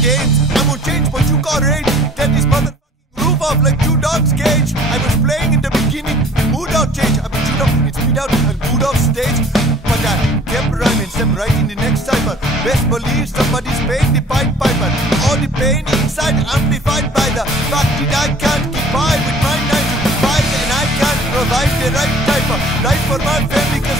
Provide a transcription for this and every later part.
games. I won't change, but you got rage. Get this mother roof off like two dogs cage. I was playing in the beginning, mood out change. I was chewed up, it's beat out, and good off stage. But I kept rhyming, step right in the next cipher. Best believe somebody's paying the Pied Piper. All the pain inside amplified by the fact that I can't keep by with my nine to five, and I can't provide the right type of life for my family.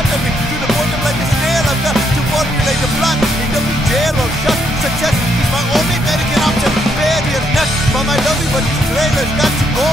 To me to the bottom like a snail I've got to formulate a plan end up in jail or shut success is my only American option. Failure not but my lovey but these trailers got to go